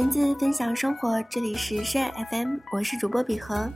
文字分享生活，这里是深爱 FM，我是主播比和。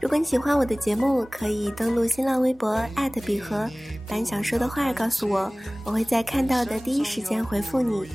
如果你喜欢我的节目，可以登录新浪微博比和，把你想说的话告诉我，我会在看到的第一时间回复你。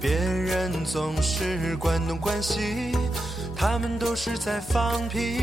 别人总是关东关西，他们都是在放屁。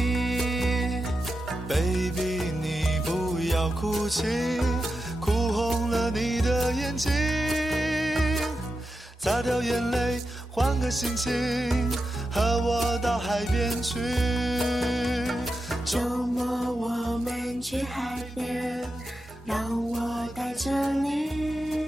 Baby，你不要哭泣，哭红了你的眼睛。擦掉眼泪，换个心情，和我到海边去。周末我们去海边，让我带着你，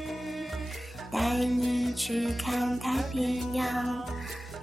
带你去看太平洋，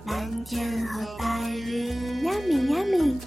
蓝天和白云。呀米呀米，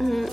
嗯，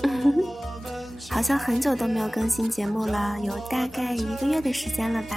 好像很久都没有更新节目了，有大概一个月的时间了吧。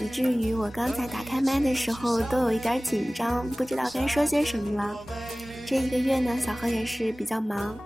以至于我刚才打开麦的时候都有一点紧张，不知道该说些什么了。这一个月呢，小何也是比较忙，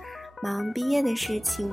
忙毕业的事情，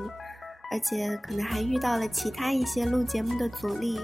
而且可能还遇到了其他一些录节目的阻力，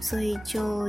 所以就，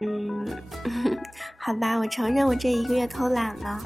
嗯，好吧，我承认我这一个月偷懒了。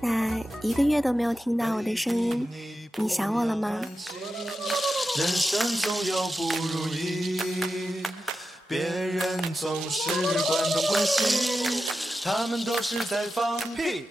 那一个月都没有听到我的声音，你想我了吗？人生总有不如意。别人总是关东关西，他们都是在放屁。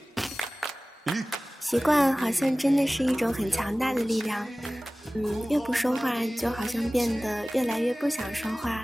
习惯好像真的是一种很强大的力量。嗯，越不说话，就好像变得越来越不想说话；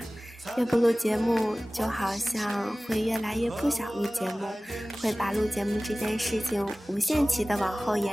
越不录节目，就好像会越来越不想录节目，会把录节目这件事情无限期的往后延。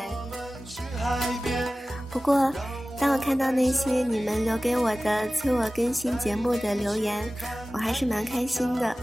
不过。当我看到那些你们留给我的催我更新节目的留言，我还是蛮开心的，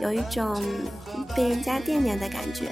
有一种被人家惦念的感觉。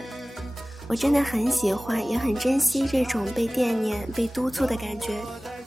我真的很喜欢，也很珍惜这种被惦念、被督促的感觉。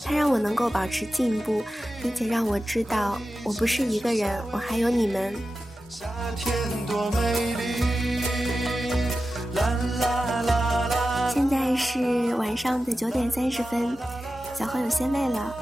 它让我能够保持进步，并且让我知道我不是一个人，我还有你们。现在是晚上的九点三十分。小何有些累了，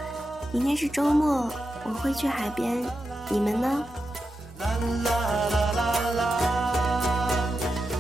明天是周末，我会去海边，你们呢？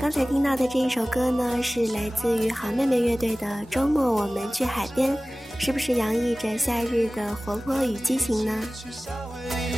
刚才听到的这一首歌呢，是来自于好妹妹乐队的《周末我们去海边》，是不是洋溢着夏日的活泼与激情呢？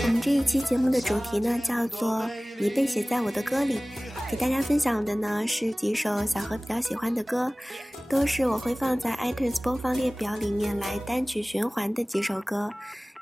我们这一期节目的主题呢，叫做“你被写在我的歌里”。给大家分享的呢是几首小何比较喜欢的歌，都是我会放在 iTunes 播放列表里面来单曲循环的几首歌。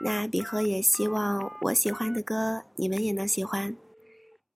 那比和也希望我喜欢的歌你们也能喜欢。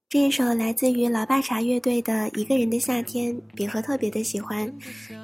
这一首来自于老爸茶乐队的《一个人的夏天》，比和特别的喜欢，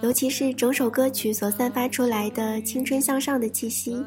尤其是整首歌曲所散发出来的青春向上的气息，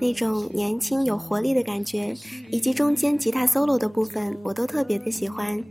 那种年轻有活力的感觉，以及中间吉他 solo 的部分，我都特别的喜欢。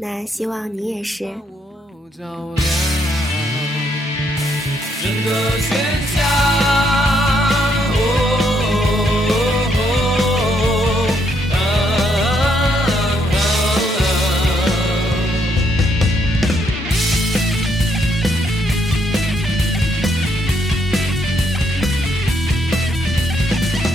那希望你也是。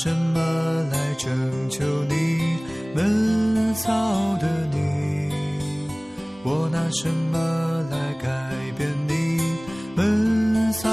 什么来拯救你？闷骚的你，我拿什么来改变你？闷骚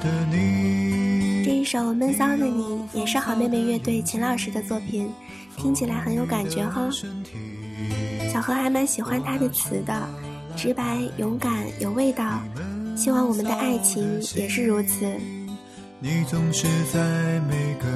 的你。这一首《闷骚的你》也是好妹妹乐队秦老师的作品，听起来很有感觉哈。小何还蛮喜欢他的词的，直白、勇敢、有味道。希望我们的爱情也是如此。你总是在每个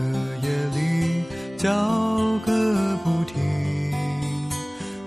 夜里叫个不停，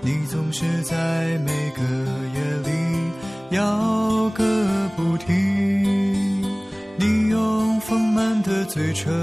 你总是在每个夜里摇个不停。你用丰满的嘴唇，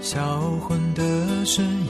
销魂的身影，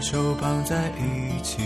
手绑在一起，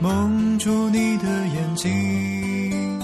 蒙住你的眼睛。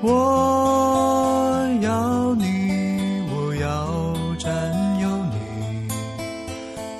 我要你，我要占有你，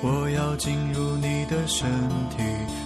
我要进入你的身体，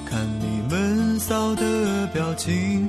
看你闷骚的表情，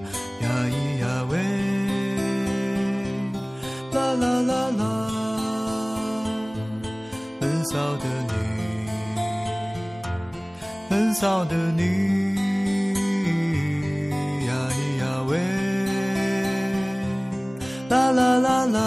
闷骚的你，呀咿呀喂，啦啦啦啦，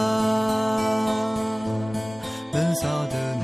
闷骚的你，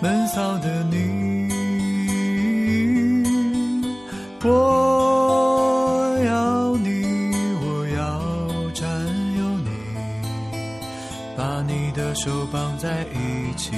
闷骚的你，我要你，我要占有你，把你的。手绑在一起，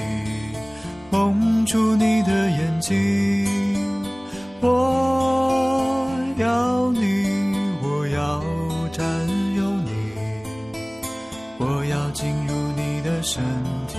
进入你的身体，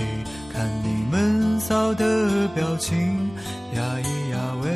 看你闷骚的表情，呀咿呀喂，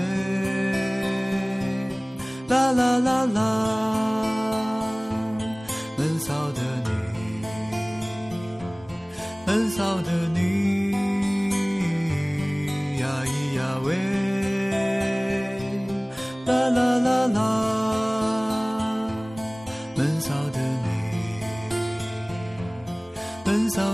啦啦啦啦，闷骚的你。闷骚的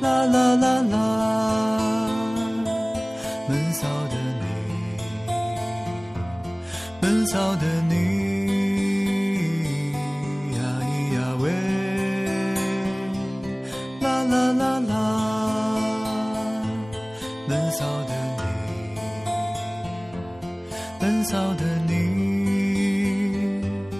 啦啦啦啦，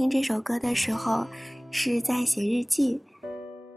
听这首歌的时候，是在写日记。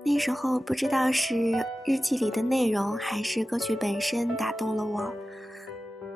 那时候不知道是日记里的内容，还是歌曲本身打动了我。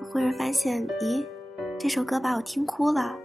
忽然发现，咦，这首歌把我听哭了。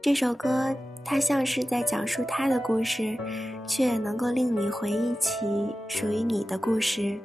这首歌。它像是在讲述他的故事，却能够令你回忆起属于你的故事。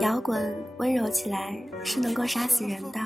摇滚温柔起来是能够杀死人的。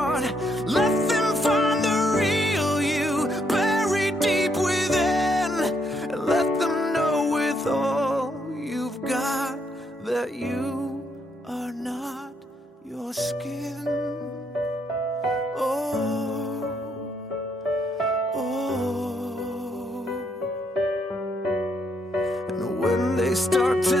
start to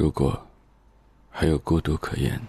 如果还有孤独可言，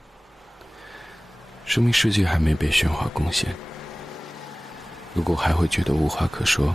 说明世界还没被喧哗攻陷。如果还会觉得无话可说，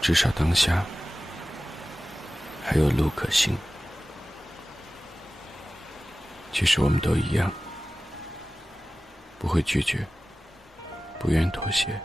至少当下还有路可行。其实我们都一样，不会拒绝，不愿妥协，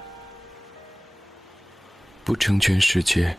不成全世界，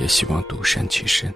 也希望独善其身。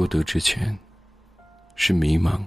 孤独之前是迷茫，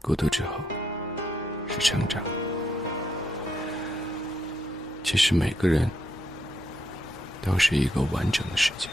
孤独之后是成长。其实每个人都是一个完整的世界。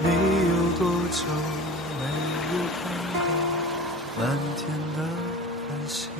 你有多久没有看到满天的繁星？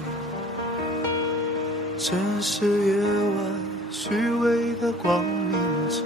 城市夜晚虚伪的光明遮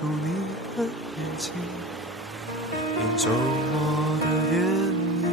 住你的眼睛，连周末的电影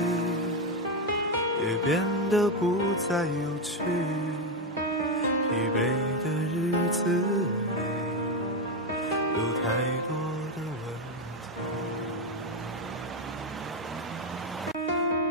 也变得不再有趣。疲惫的日子里，有太多的问题。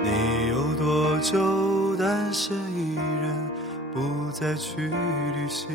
你有多久单身一人，不再去旅行？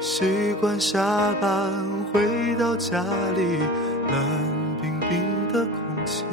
习惯下班回到家里，冷冰冰的空气。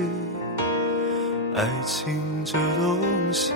爱情这东西，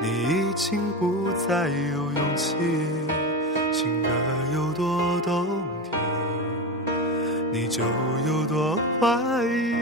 你已经不再有勇气。情歌有多动听，你就有多怀疑。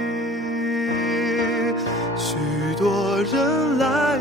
许多人来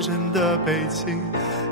人的背景。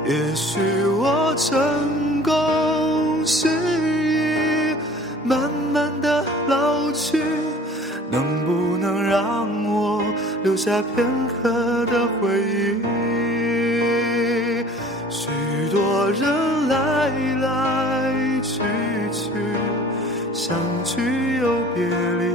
也许我成功失意，慢慢的老去，能不能让我留下片刻的回忆？许多人来来去去，相聚又别离，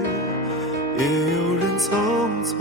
也有人匆匆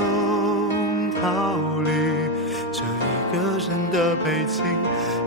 逃离的北京。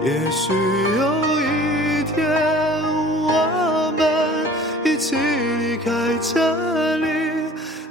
也许有一天，我们一起离开这里，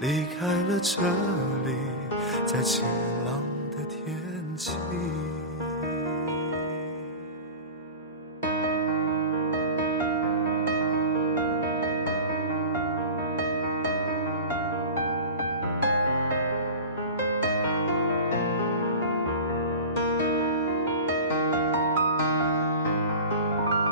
离开了这里，再见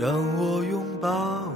让我拥抱。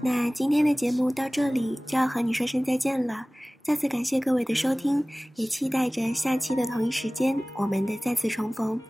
那今天的节目到这里就要和你说声再见了，再次感谢各位的收听，也期待着下期的同一时间我们的再次重逢。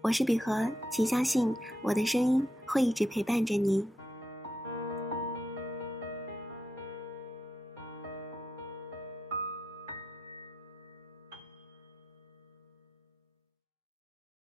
我是比和，请相信我的声音会一直陪伴着你。